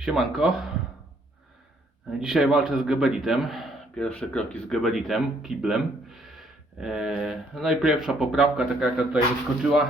Siemanko. Dzisiaj walczę z gebelitem. Pierwsze kroki z gebelitem, kiblem. E, No i pierwsza poprawka, taka jaka tutaj wyskoczyła.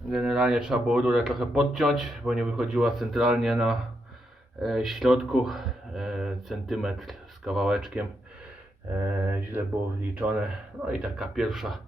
Generalnie trzeba było rurę trochę podciąć, bo nie wychodziła centralnie na e, środku. E, Centymetr z kawałeczkiem. Źle było wliczone. No i taka pierwsza,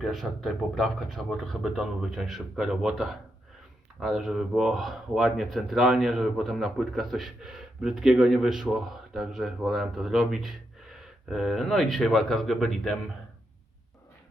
pierwsza tutaj poprawka. Trzeba było trochę betonu wyciąć, szybka robota ale żeby było ładnie centralnie, żeby potem na płytkach coś brzydkiego nie wyszło, także wolałem to zrobić. E, No i dzisiaj walka z gebelitem.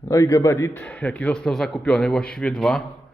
No i gebelit, jaki został zakupiony, właściwie dwa,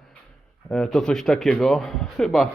E, to coś takiego, chyba,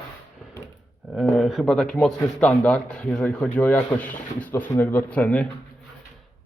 e, chyba taki mocny standard, jeżeli chodzi o jakość i stosunek do ceny.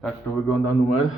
Tak to wygląda numer.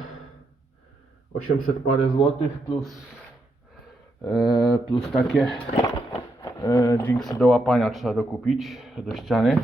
800 parę złotych plus, plus takie Jinxy do łapania trzeba dokupić do ściany.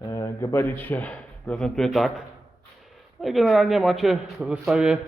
E, Geberit się prezentuje tak. No i generalnie macie w zestawie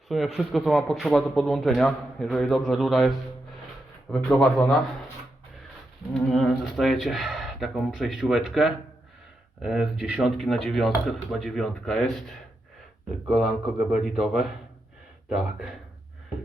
w sumie wszystko co ma potrzeba do podłączenia. Jeżeli dobrze rura jest wyprowadzona. Mm, Dostajecie taką przejścióweczkę e, z dziesiątki na dziewiątkę, chyba dziewiątka jest. Kolanko gebelitowe. Tak.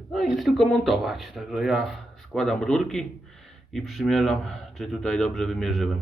No i nic tylko montować. Także ja składam rurki i przymierzam, czy tutaj dobrze wymierzyłem.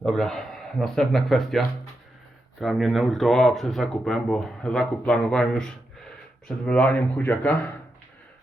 Dobra, następna kwestia, która mnie nurtowała przed zakupem, bo zakup planowałem już przed wylaniem chudziaka,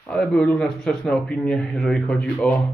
ale były różne sprzeczne opinie, jeżeli chodzi o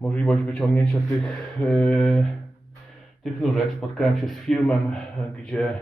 możliwość wyciągnięcia tych, yy, tych nóżek. Spotkałem się z filmem, gdzie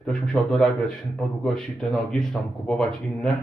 ktoś musiał dorabiać po długości te nogi, czy tam kupować inne,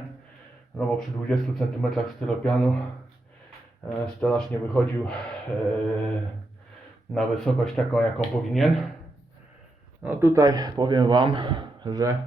no bo przy 20 cm styropianu E, Stelaż nie wychodził e, na wysokość taką, jaką powinien. No tutaj powiem Wam, że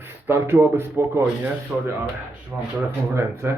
starczyłoby spokojnie, sorry, ale trzymam telefon w ręce.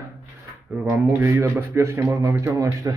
Już Wam mówię, ile bezpiecznie można wyciągnąć te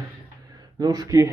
nóżki.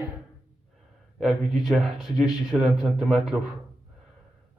Jak widzicie, 37 cm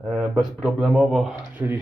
e, bezproblemowo, czyli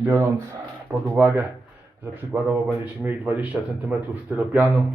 biorąc pod uwagę że przykładowo będziecie mieli 20 cm styropianu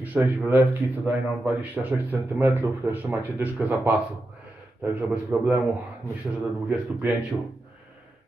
i 6 wylewki, co daje nam 26 cm, to jeszcze macie dyszkę zapasu. Także bez problemu, myślę, że do 25,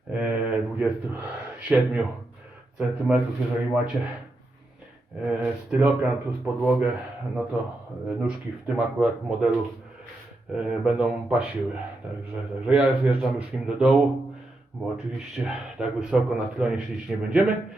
e, 27 cm, jeżeli macie e, styropian plus podłogę, no to e, nóżki w tym akurat modelu e, będą pasiły. Także, także ja zjeżdżam już nim do dołu, bo oczywiście tak wysoko na tronie siedzieć nie będziemy.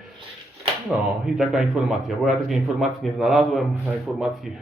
No i taka informacja, bo ja takiej informacji nie znalazłem. Na informacji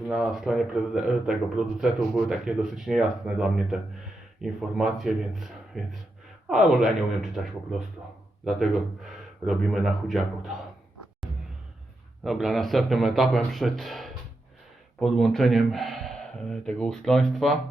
yy, na stronie prezyde- tego producentów były takie dosyć niejasne dla mnie te informacje, więc, więc ale może ja nie umiem czytać po prostu. Dlatego robimy na chudziaku to. Dobra, następnym etapem przed podłączeniem e, tego ustroństwa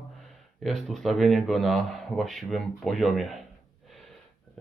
jest ustawienie go na właściwym poziomie.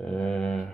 E,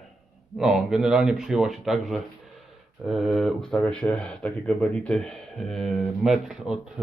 No, generalnie przyjęło się tak, że e, ustawia się takie gabelity e, metr od,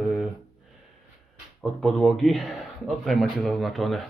od podłogi. No tutaj macie zaznaczone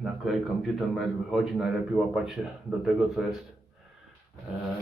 naklejką, gdzie ten metr wychodzi. Najlepiej łapać się do tego, co jest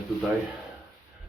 tutaj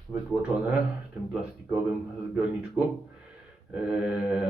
wytłoczone w tym plastikowym zbiorniczku.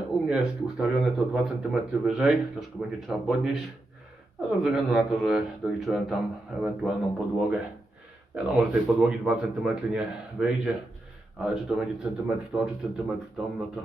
U mnie jest ustawione to 2 cm wyżej, troszkę będzie trzeba podnieść, a ze względu na to, że doliczyłem tam ewentualną podłogę. Wiadomo, że tej podłogi 2 cm nie wyjdzie, ale czy to będzie centymetr w tą, czy centymetr w tą, no to,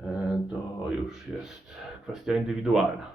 e, to już jest kwestia indywidualna.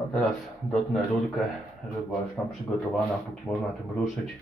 A teraz dotnę rurkę, żeby była już tam przygotowana, póki można tym ruszyć.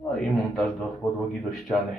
No i montaż do podłogi, do ściany.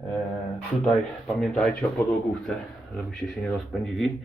E, tutaj pamiętajcie o podłogówce, żebyście się nie rozpędzili.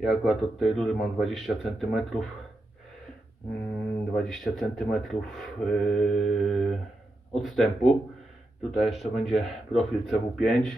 Ja akurat od tej rury mam 20 cm. 20 cm yy, odstępu. Tutaj jeszcze będzie profil CW5.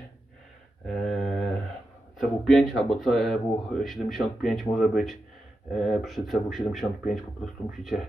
E, CW5 albo CW75 może być. E, Przy CW75 po prostu musicie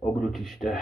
obrócić te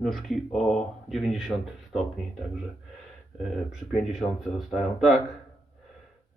nóżki o 90 stopni, także przy 50 zostają tak.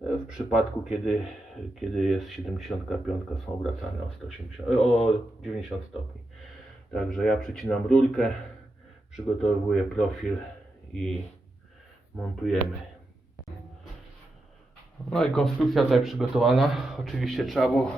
E, W przypadku, kiedy, kiedy jest 75, są obracane o, 180, e, o 90 stopni. Także ja przycinam rurkę, przygotowuję profil i montujemy. No i konstrukcja tutaj przygotowana. Oczywiście trzeba było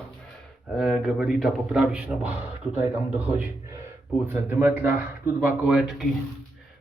e, gebelita poprawić, no bo tutaj tam dochodzi pół centymetra. Tu dwa kołeczki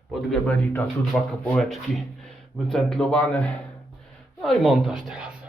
pod gebelita, tu dwa kapołeczki wycentlowane. No i montaż teraz.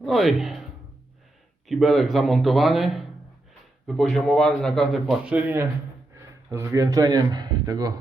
No i kibelek zamontowany, wypoziomowany na każdej płaszczyźnie. Z tego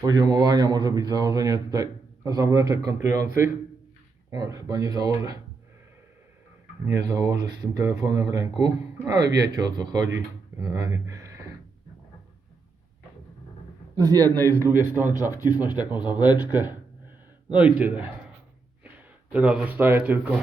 poziomowania może być założenie tutaj zawleczek kontrujących. O, chyba nie założę. Nie założę z tym telefonem w ręku, ale wiecie o co chodzi. Z jednej i z drugiej strony trzeba wcisnąć taką zawleczkę. No i tyle. Teraz zostaje tylko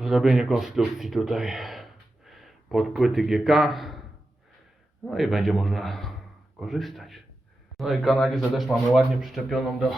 zrobienie konstrukcji tutaj pod płyty GK. No i będzie można korzystać. No i kanalizę też mamy ładnie przyczepioną do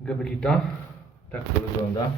Gebelita. Tak to wygląda.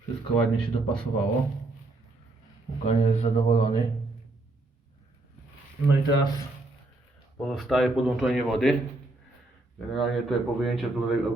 Wszystko ładnie się dopasowało. Łukasz jest zadowolony. No i teraz pozostaje podłączenie wody. Generalnie tutaj po wyjęciu,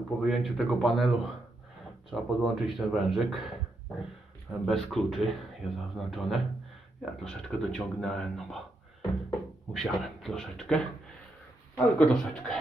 po wyjęciu tego panelu trzeba podłączyć ten wężyk. Bez kluczy jest zaznaczone. Ja troszeczkę dociągnąłem, no bo musiałem troszeczkę, ale tylko troszeczkę.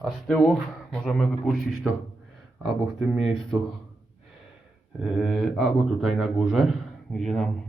A z tyłu możemy wypuścić to albo w tym miejscu, yy, albo tutaj na górze, gdzie nam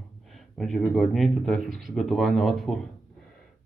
będzie wygodniej. Tutaj jest już przygotowany otwór,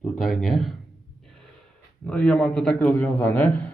tutaj nie. No i ja mam to tak rozwiązane,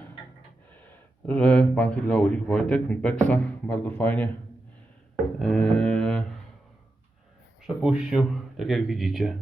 że pan hydraulik Wojtek mi peksa bardzo fajnie yy, przepuścił, tak jak widzicie.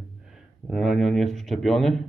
Generalnie on jest przyczepiony,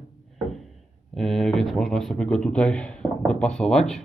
yy, więc można sobie go tutaj dopasować.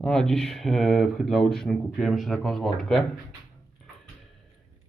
No a dziś yy, w hydraulicznym kupiłem jeszcze taką złączkę.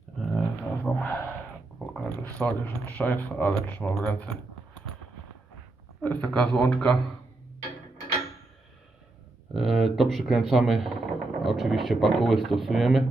Yy, Zaraz wam pokażę, sorry, że trzeba, ale trzymam w ręce. To jest taka złączka. E, To przykręcamy, oczywiście pakuły stosujemy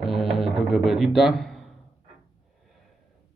e, do gebelita.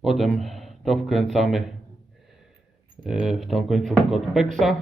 Potem to wkręcamy e, w tą końcówkę od peksa.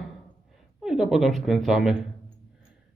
No i to potem skręcamy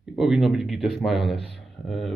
i powinno być gites majonez.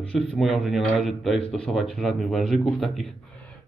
Wszyscy mówią, że nie należy tutaj stosować żadnych wężyków takich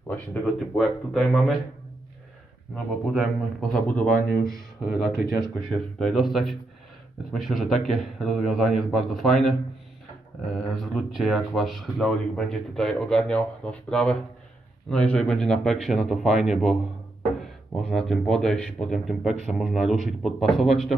właśnie tego typu jak tutaj mamy. No bo potem po zabudowaniu już raczej ciężko się tutaj dostać. Więc myślę, że takie rozwiązanie jest bardzo fajne. E, Zwróćcie jak Wasz hydraulik będzie tutaj ogarniał tą sprawę. No jeżeli będzie na peksie, no to fajnie, bo można tym podejść, potem tym peksem można ruszyć, podpasować to.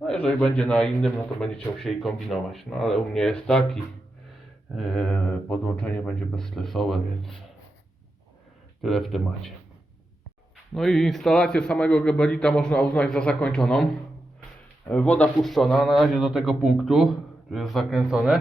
No jeżeli będzie na innym, no to będziecie musieli kombinować. No ale u mnie jest taki. E, Podłączenie będzie bezstresowe, więc tyle w temacie. No i instalację samego gebelita można uznać za zakończoną. Woda puszczona na razie do tego punktu, tu jest zakręcone.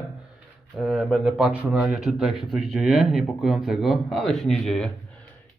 E, Będę patrzył na razie, czy tutaj się coś dzieje niepokojącego, ale się nie dzieje.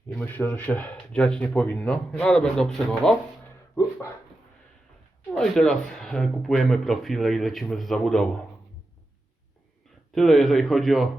I myślę, że się dziać nie powinno, no ale będę obserwował. No i teraz e, kupujemy profile i lecimy z zabudową. Tyle jeżeli chodzi o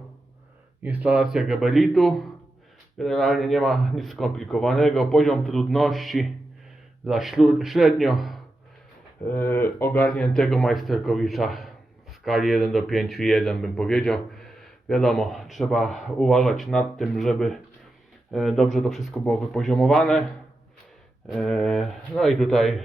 instalację gebelitu. Generalnie nie ma nic skomplikowanego. Poziom trudności dla średnio ogarniętego majsterkowicza w skali 1 do 5, 1 bym powiedział. Wiadomo, trzeba uważać nad tym, żeby e, dobrze to wszystko było wypoziomowane. E, No i tutaj, e,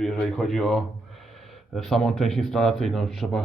jeżeli chodzi o samą część instalacyjną, trzeba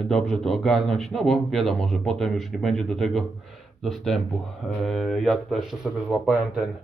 e, dobrze to ogarnąć, no bo wiadomo, że potem już nie będzie do tego dostępu. E, Ja tutaj jeszcze sobie złapałem ten,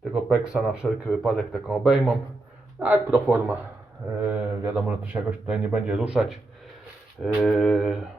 tego peksa na wszelki wypadek taką obejmą, a pro forma. E, Wiadomo, że to się jakoś tutaj nie będzie ruszać. E,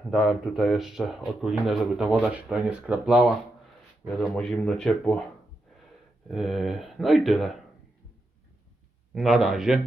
Dałem tutaj jeszcze otulinę, żeby ta woda się tutaj nie skraplała. Wiadomo, zimno, ciepło. E, No i tyle. Na razie.